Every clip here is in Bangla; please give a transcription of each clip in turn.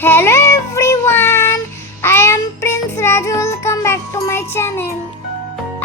Hello everyone, I am Prince Raju. Welcome back to my channel.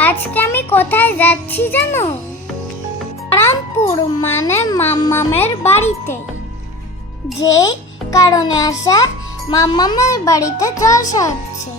আজকে আমি কোথায় যাচ্ছি জানো? রামপুর মানে মাম্মামের বাড়িতে। যে কারণে আসা মাম্মামের বাড়িতে জলসা হচ্ছে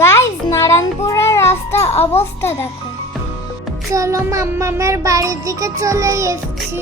গাইজ নারায়ণপুরের রাস্তা অবস্থা দেখো। চলো মাম্মামের বাড়ির দিকে চলে এসেছি।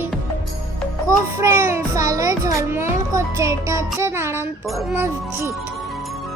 খুব ফ্রেন্ডস আলোয় ঝলমল করছে। এটা হচ্ছে নারায়ণপুর মসজিদ।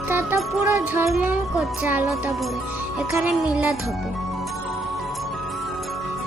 তাটা পুরো ঝলমল করছে আলোটা ভরে। এখানে মিলাদ হবে।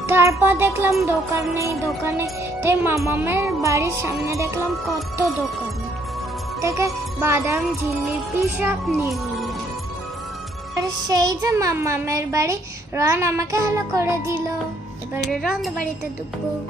তারপর দেখলাম দোকান নেই, দোকানে তে মামামের বাড়ির সামনে দেখলাম কত দোকান। থেকে বাদাম, জিলিপি সব নিয়ে নিলাম। আর সেই যে মামামের বাড়ি, রন আমাকে হ্যালো করে দিল। এবারে রন বাড়িতে ঢুকবো।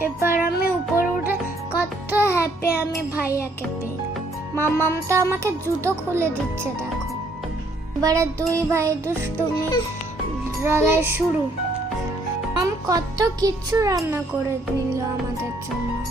এবার আমি উপর উঠে কত হ্যাপি আমি ভাইয়াকে পেয়ে। মামাম তো আমাকে জুতো খুলে দিচ্ছে, দেখো। এবারে দুই ভাই দুষ্টুমি লড়াই শুরু। আম কত কিছু রান্না করে নিল আমাদের জন্য।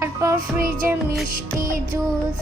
তারপর ফ্রিজে মিষ্টি জুস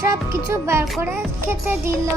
সব কিছু বের করে খেতে দিল।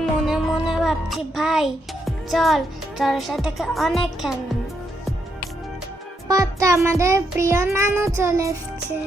মনে মনে ভাবছি, ভাই, চল, তোর সাথে অনেক খেলনা পর আমাদের প্রিয় নানু চলে এসছে।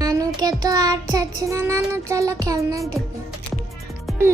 নানুকে তো আর ছাড়ছি না, নানু চলো খেলনা দেবে।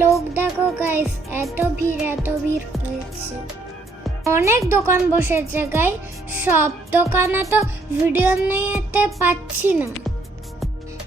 লোক দেখো গাইস এত ভিড় এত ভিড় হয়েছে। অনেক দোকান বসেছে গাই সব দোকানে তো ভিডিও নিতে পাচ্ছি না।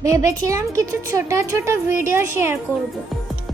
ভেবেছিলাম কিছু ছোট ছোট ভিডিও শেয়ার করব।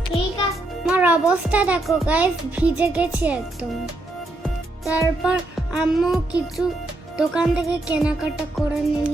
ঠিক আছে আমার অবস্থা দেখো গাইস ভিজে গেছি একদম। তারপর আম্মু কিছু দোকান থেকে কেনাকাটা করে নিল।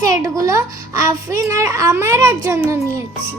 সেটগুলো আফরিন আর আমারের জন্য নিয়েছি।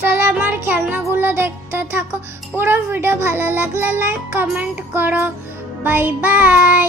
চলো আমার খেলনাগুলো দেখতে থাকো। পুরো ভিডিও ভালো লাগলে লাইক কমেন্ট করো। Bye bye